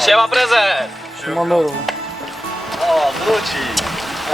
Siema prezes! Siema Nuru. O, wróci!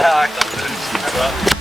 Tak, to wróci.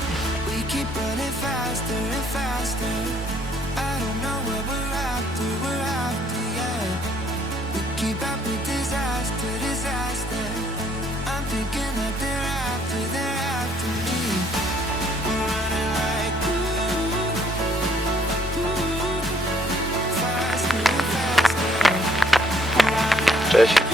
Cześć.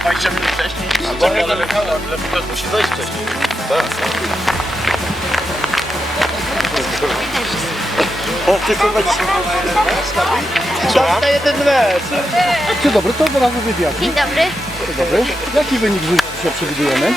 20 minut wcześniej. A bo ja nalegałem, ale Lukas musi dojść wcześniej. Tak, Ty kurwa dzisiaj na jeden mecz. Dzień dobry, to od razu wywiad. Dzień dobry. Dzień dobry. Jaki wynik dzisiaj przewidujemy?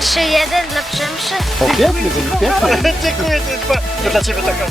3-1 dla Przemszy. O, piękny wynik, piękny. Dziękuję, to jest dla Ciebie taka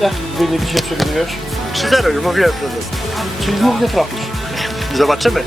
Jaki wynik dzisiaj przewidujesz? 3-0, już mówiłem prezes. Czyli znów nie trafisz. Zobaczymy.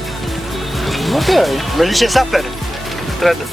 No Okej. Myli się saper. Trener.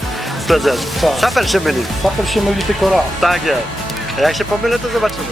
Prezes. Tak. Saper się myli. Saper się myli tylko raz. Tak jest. A jak się pomylę, to zobaczymy.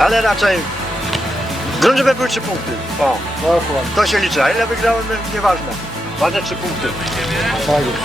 Ale raczej grunt, żeby były 3 punkty. O, Dokładnie. to się liczy. A ile wygrałem, nieważne. Ważne 3 punkty. Tak jest.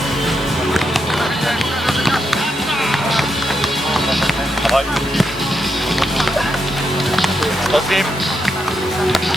Odbij.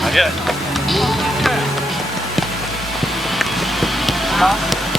A nie.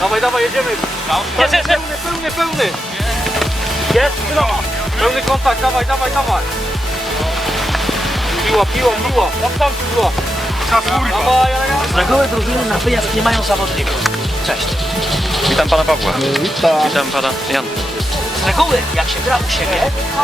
Dawaj, dawaj, jedziemy! Jest, jest, pełny, pełny, pełny! Jest, no. Pełny kontakt, dawaj, dawaj, dawaj! Piła, piła, piła! Jak tam piła? Dawaj, elegancko! Z reguły drużyny na wyjazd nie mają zawodników. Cześć. Witam pana Pawła. Witam. Witam pana Jan. Z reguły, jak się gra u siebie,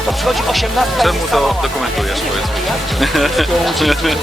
to przychodzi 18 Czemu to dokumentujesz, powiedz mi?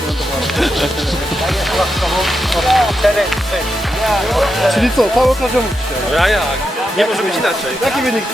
Czyli co, cały okradziony dzisiaj. A jak? Nie może być inaczej. Jaki wynik?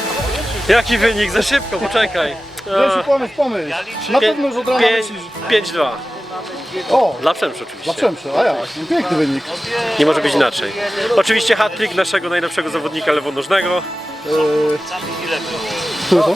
Jaki wynik? Za szybko, poczekaj. Wiesz, pomysł, pomysł. Na pewno już od rana myślisz. 5-2. O, Dla Przemszy dla oczywiście. Przemszy, a jak? Piękny wynik. Nie może być inaczej. Oczywiście hat-trick naszego najlepszego zawodnika lewonożnego. Który to?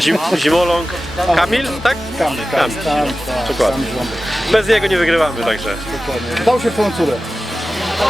Zim, zimoląg. Kamil, tak? Kamil, Kamil, Kamil. Kamil, tak, Dokładnie. Kamil Żądek, Bez niego nie wygrywamy, także dokładnie. Dał się w całą córę.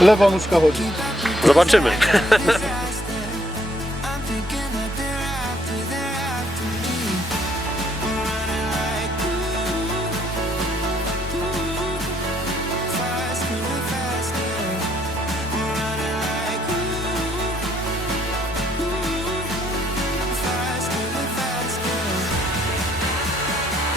Lewa nóżka chodzi. zobaczymy.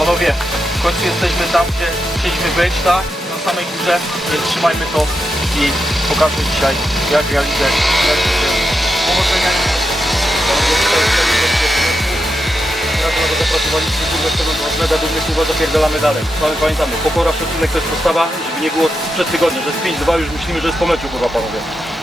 Panowie, w końcu jesteśmy tam, gdzie chcieliśmy być, tak? Na samej górze, więc trzymajmy to i pokażmy dzisiaj, jak realizę. Powodzenia. Bardzo zapracowaliśmy, kurwa, z tego mega dumny, kurwa, zapierdalamy dalej. Ale pamiętamy, pokora, szacunek to jest podstawa, żeby nie było sprzed tygodnia, że z 5-2 już myślimy, że jest po meczu, kurwa, panowie.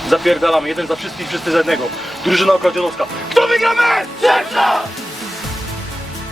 Zapierdalamy, jeden za wszystkich, wszyscy za jednego. Drużyna okradzionowska. Kto wygra mecz?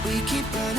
We keep running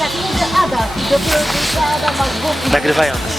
ooh. Ada i dopiero gdy Ada ma głowę. Nagrywają nas.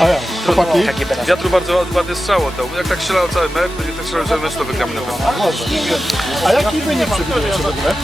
A ja, chłopaki? KGB nas Wiatru bardzo ładny strzał oddał. Jak tak strzelał cały mecz, będzie tak strzelał cały mecz, to wygramy na pewno. A jaki wynik przewidujecie w ogóle?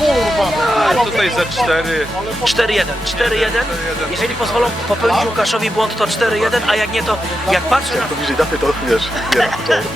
A tutaj za 4. 4-1. 4-1. Jeżeli pozwolą popełnić Łukaszowi błąd, to 4-1, a jak nie, to jak patrzę na... Bliżej daty to wiesz, nie to.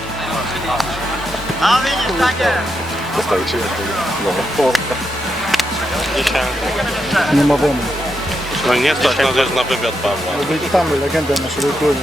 A widzisz, tak jest. Zostaje cię. No, Nie ma wony. No nie stać nas jest na wywiad Pawła. Witamy legendę naszego klubu.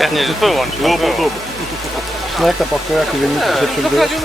Ja nie wyłącz. No jak ta Pawko, jaki wynik się przewidujesz? 4-0.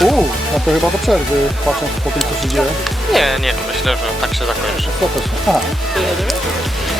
Uuu, no to chyba do przerwy, patrząc po tym, co się dzieje. Nie, nie, myślę, że tak się zakończy. Ostatecznie. Aha.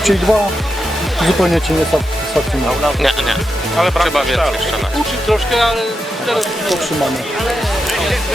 Czyli dwa zupełnie Cię nie satysfakcjonują. Nie, nie. Ale Trzeba więcej strzelać. To trzymamy.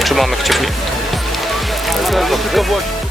Trzymamy kciuki. 아,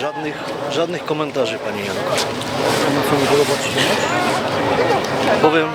Żadnych, żadnych komentarzy, Ci się? Powiem,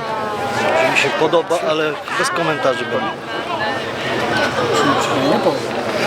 że mi się podoba, ale bez komentarzy powiem.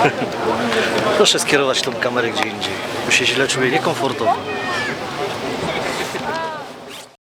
Proszę skierować tą kamerę gdzie indziej. Tu się źle czuję, niekomfortowo.